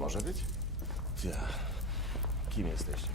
Może być? Ja. Kim jesteście?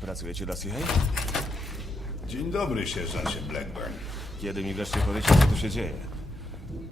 Pracujecie dla CIA? Dzień dobry, sierżancie Blackburn. Kiedy mi wreszcie powiecie, co tu się dzieje?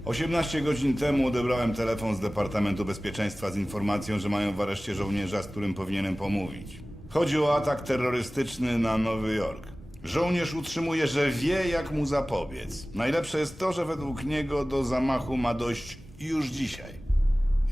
18 godzin temu odebrałem telefon z Departamentu Bezpieczeństwa z informacją, że mają w areszcie żołnierza, z którym powinienem pomówić. Chodzi o atak terrorystyczny na Nowy Jork. Żołnierz utrzymuje, że wie, jak mu zapobiec. Najlepsze jest to, że według niego do zamachu ma dojść już dzisiaj.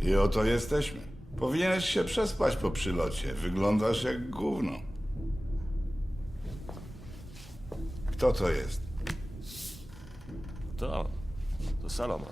I oto jesteśmy. Powinieneś się przespać po przylocie. Wyglądasz jak gówno. Kto to jest? To. To Salomon.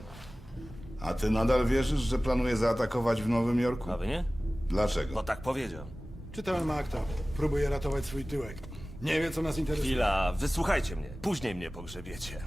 A ty nadal wierzysz, że planuje zaatakować w Nowym Jorku? A wy nie? Dlaczego? Bo tak powiedział. Czytałem akta. Próbuję ratować swój tyłek. Nie wie, co nas interesuje. Chwila, wysłuchajcie mnie. Później mnie pogrzebiecie.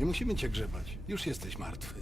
Nie musimy cię grzebać. Już jesteś martwy.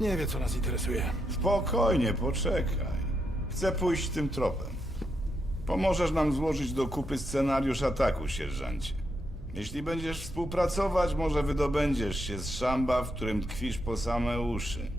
Nie wie, co nas interesuje. Spokojnie, poczekaj. Chcę pójść tym tropem. Pomożesz nam złożyć do kupy scenariusz ataku, sierżancie. Jeśli będziesz współpracować, może wydobędziesz się z szamba, w którym tkwisz po same uszy.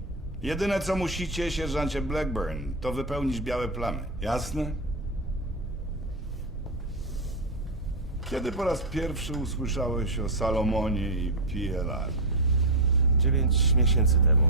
Jedyne co musicie, sierżancie Blackburn, to wypełnić białe plamy. Jasne? Kiedy po raz pierwszy usłyszałeś o Salomonie i PLR? Dziewięć miesięcy temu.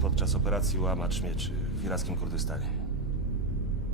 Podczas operacji Łamacz Mieczy w irackim Kurdystanie.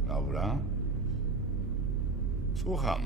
Dobra. Słucham.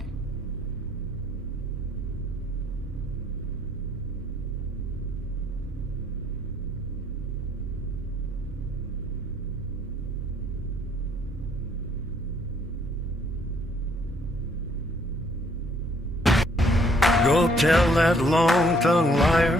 Go tell that long-tongued liar.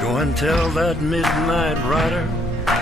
Go and tell that midnight rider.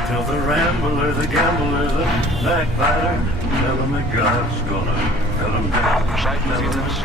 Tell the rambler, the gambler, the backbiter. Tell him that God's gonna tell him down. Tell him that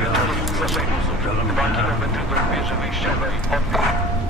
Tell him down.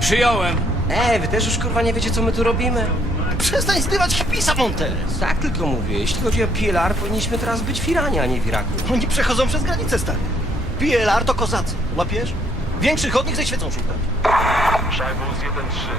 Przyjąłem. Ej, wy też już kurwa nie wiecie co my tu robimy? Przestań zdywać hipisa, Montes. Tak tylko mówię, jeśli chodzi o PLR, powinniśmy teraz być w Iranie, a nie w Iraku. Oni przechodzą przez granicę, stary. PLR to kozacy, łapiesz? Większych od nich ze świecą szukać. Szajbus 1-3,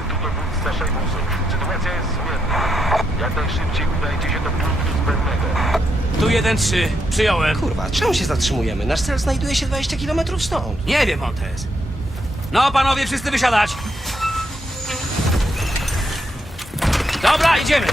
tu dowódca Szajbusów. Sytuacja jest zmienna. Jak najszybciej udajcie się do punktu zbędnego. Tu 1-3, przyjąłem. Kurwa, czemu się zatrzymujemy? Nasz cel znajduje się 20 km stąd. Nie wiem, Montes. No, panowie, wszyscy wysiadać. Dobra, idziemy.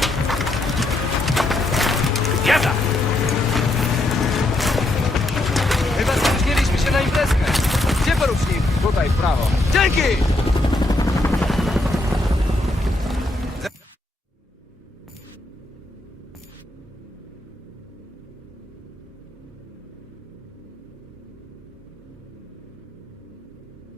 Jazda. Chyba spóźniliśmy się na imprezkę. Gdzie porucznik? Tutaj, w prawo. Dzięki!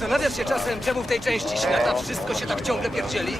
Zastanawiasz się czasem, czemu w tej części świata wszystko się tak ciągle pierdzieli?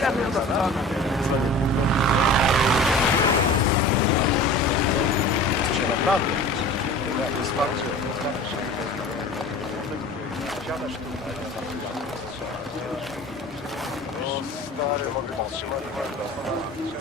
Ja bym to Stary, mogę powstrzymać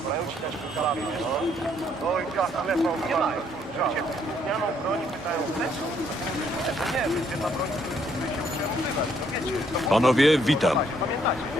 Mają ci też szpitalami, no. Oj, kasa lepą, nie mają. Życie gównianą broń i pytają, chcesz? Nie, będzie ta broń, Panowie, witam.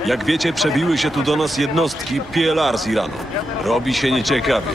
Jak wiecie, przebiły się tu do nas jednostki PLR z Iranu. Robi się nieciekawie.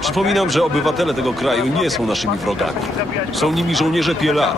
Przypominam, że obywatele tego kraju nie są naszymi wrogami. Są nimi żołnierze PLR.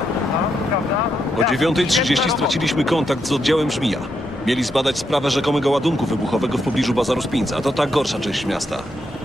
O 9.30 straciliśmy kontakt z oddziałem Żmija. Mieli zbadać sprawę rzekomego ładunku wybuchowego w pobliżu bazaru Spinca. To ta gorsza część miasta.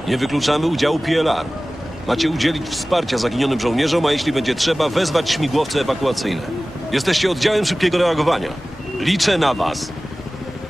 Nie wykluczamy udziału PLR. Macie udzielić wsparcia zaginionym żołnierzom, a jeśli będzie trzeba, wezwać śmigłowce ewakuacyjne. Jesteście oddziałem szybkiego reagowania. Liczę na was.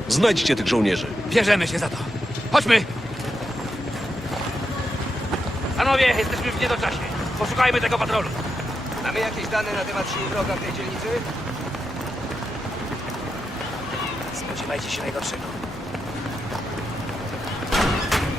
Znajdźcie tych żołnierzy. Bierzemy się za to. Chodźmy! Panowie, jesteśmy w niedoczasie. Poszukajmy tego patrolu. Mamy jakieś dane na temat sił wroga w tej dzielnicy? Spodziewajcie się najgorszego.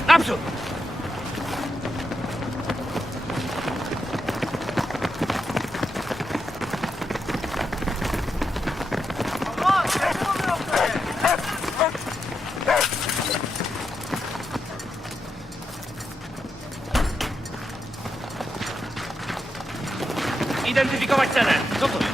Naprzód! Identyfikować cele. Co to jest?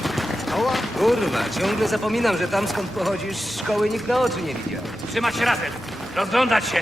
Kurwa, ciągle zapominam, że tam skąd pochodzisz, szkoły nikt na oczy nie widział. Trzymać się razem. Rozglądać się.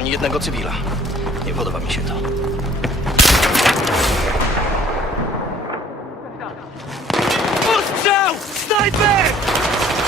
Ani jednego cywila. Nie podoba mi się to. Ostrzał! Snajper!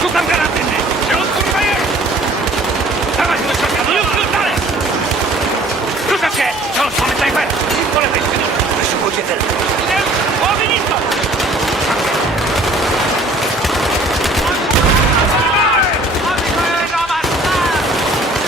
Rzucam granatyny! Gdzie on kurwa jest? Dawaj, wyszczepia, no już, już dalej! Ruszać się! Wciąż mamy snajpera! Po lewej, Wyszukujcie cel. Idę! Głowy nisko!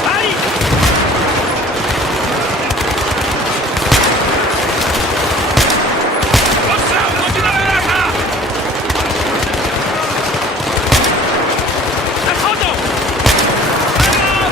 Pali! Ostrzał! Godzina wyraka! Nadchodzą! Brawo!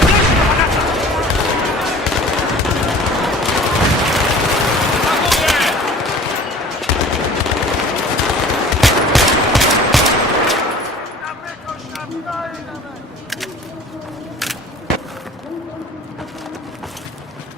Dość do pagasa! Na górę!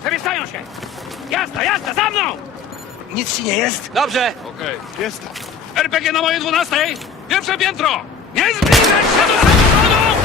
Przemieszczają się! Jazda, jazda, za mną! Nic ci nie jest? Dobrze. Okej. Jest. RPG na moje 12. Pierwsze piętro. Nie zbliżać się do samochodu!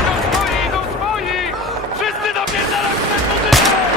Idą swoi, idą swoi! Wszyscy do mnie zaraz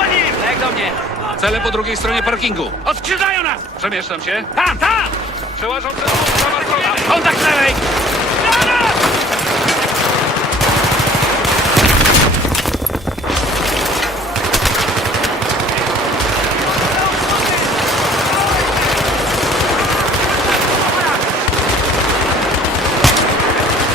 Oni! Jak do mnie? Cele po drugiej stronie parkingu. Odkrzyżają nas! Przemieszczam się. Tam, tam! Przełażą strona. Kontakt lewej!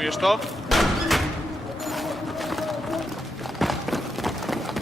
Czujesz to?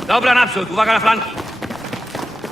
Dobra, naprzód! Uwaga na flanki!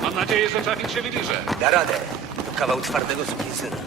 Mam nadzieję, że trafik się wybierze. Da radę. To kawał twardego sukinsyna.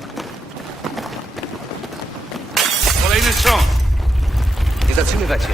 Kolejny strząs. Nie zatrzymywać się.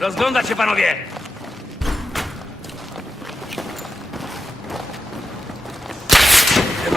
Rozglądać się, panowie!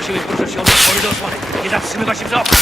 Musimy poruszać się od osłony do osłony. Nie zatrzymywać się w okna.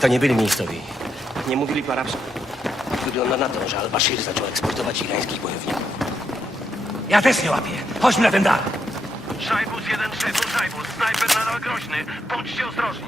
To nie byli miejscowi. Nie mówili po arabsku. Wygląda na to, że Al-Bashir zaczął eksportować irańskich bojowników. Ja też nie łapię. Chodźmy na ten dach. Szajbus 1-3, tu Szajbus. Snajper nadal groźny. Bądźcie ostrożni.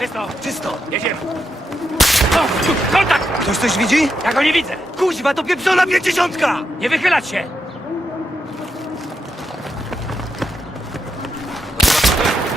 Czysto, czysto. Jedziemy. O, kontakt! Ktoś coś widzi? Ja go nie widzę! Kuźwa, to pieprzona pięćdziesiątka! Nie wychylać się!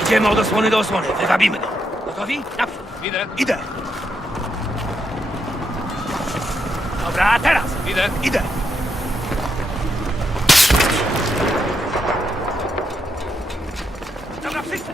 Idziemy od osłony do osłony. Wywabimy go. Gotowi? Naprzód. Idę, Idę. Dobra, teraz. idę. Idę.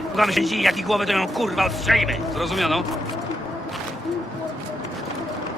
Słuchamy się dziś, jak i głowę to ją kurwa odstrzelimy. Zrozumiano.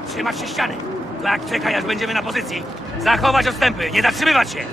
Trzymać się ściany. Tak, czekaj, aż będziemy na pozycji. Zachować odstępy, nie zatrzymywać się.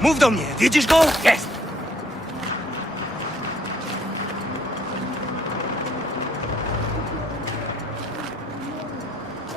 Mów do mnie, widzisz go? Jest.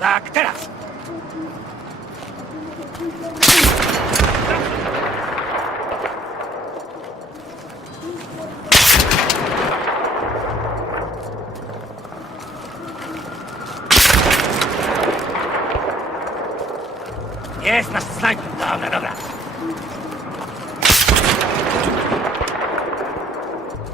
Tak, teraz.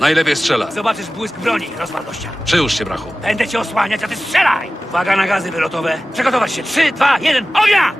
Najlepiej strzela. Zobaczysz błysk broni, rozwal gościa. Przyłóż się, brachu. Będę cię osłaniać, a ty strzelaj! Uwaga na gazy wylotowe. Przygotować się. Trzy, dwa, jeden, ognia!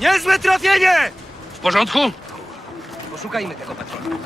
Niezłe trafienie! W porządku? Poszukajmy tego patrona.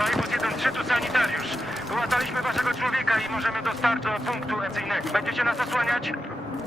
Szajbus 1-3, tu sanitariusz. Ułataliśmy waszego człowieka i możemy dostarczyć do punktu ecyjnego. Będziecie nas osłaniać?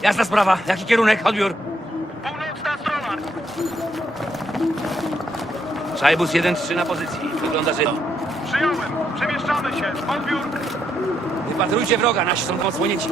Jasna sprawa. Jaki kierunek? Odbiór. Północna strona. Szajbus 1-3 na pozycji. Wygląda, że... Przyjąłem. Przemieszczamy się. Odbiór. Wypatrujcie wroga, nasi są odsłonięci.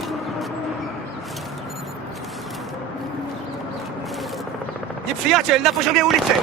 Nieprzyjaciel na poziomie ulicy!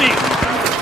Na dachu, przed nami!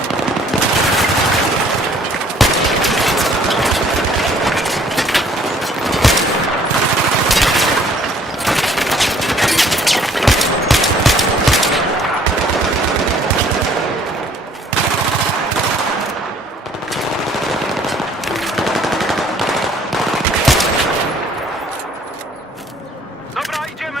Dobra, idziemy.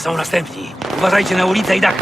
Są następni. Uważajcie na ulicę i dach.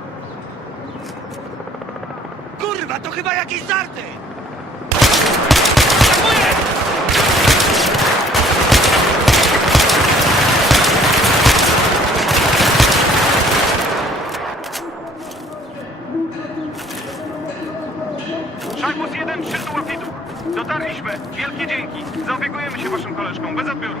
Sirius 1, Dotarliśmy. Wielkie dzięki. Zaopiekujemy się waszym koleżką, bez odbioru.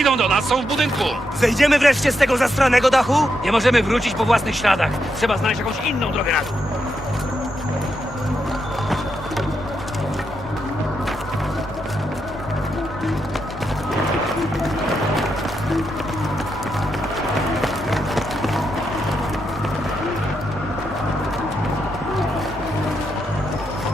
Idą do nas, są w budynku. Zejdziemy wreszcie z tego zastranego dachu? Nie możemy wrócić po własnych śladach. Trzeba znaleźć jakąś inną drogę na dół.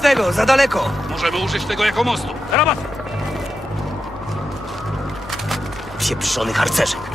Z tego, za daleko. Możemy użyć tego jako mostu. Rabat! Pieprzony harcerzek.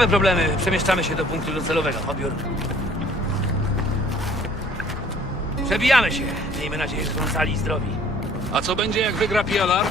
Przejściowe problemy. Przemieszczamy się do punktu docelowego. Odbiór. Przebijamy się. Miejmy nadzieję, że są cali i zdrowi. A co będzie, jak wygra PLR?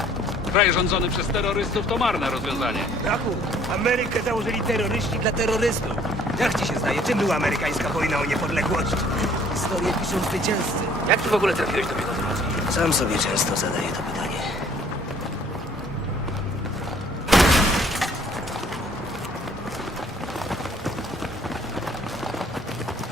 Kraj rządzony przez terrorystów to marne rozwiązanie. Braku, Amerykę założyli terroryści dla terrorystów. Jak ci się zdaje, czym była amerykańska wojna o niepodległość? Historię piszą zwycięzcy. Jak ty w ogóle trafiłeś do Biegotrowacji? Sam sobie często zadaję to pytanie.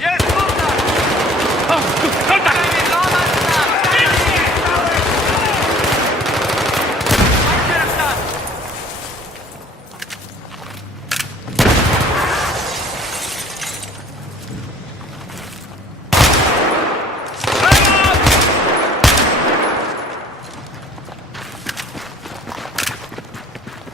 Jest kontakt! O, tu, kontakt!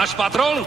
To nasz patrol?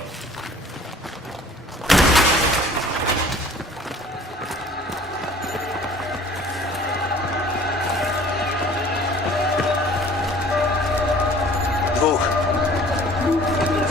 Dwóch.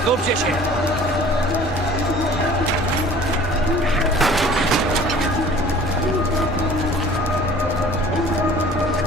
Skupcie się.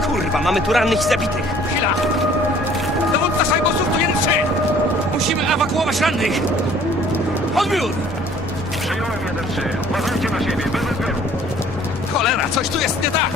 Kurwa, mamy tu rannych i zabitych. Musimy ewakuować rannych! Odbiór! Przyjąłem 1-3. Uważajcie na siebie, bez odbioru. Cholera, coś tu jest nie tak!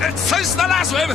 E, e, Coś znalazłem!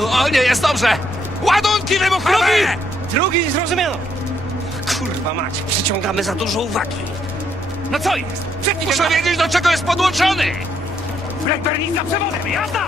O, nie jest dobrze! Ładunki wybuchowe! Drugi! Drugi zrozumiano. Kurwa mać, przyciągamy za dużo uwagi. No co jest? Muszę wiedzieć, do czego jest podłączony! Blackburn za przewodem, jazda!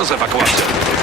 co z ewakuacją?